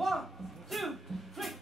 One, two, three.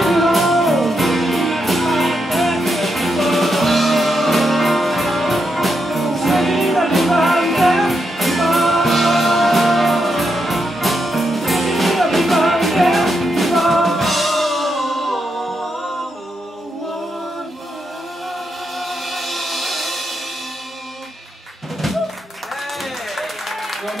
Come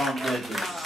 on, Legends.